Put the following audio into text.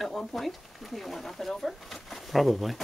At one point? You think it went up and over? Probably.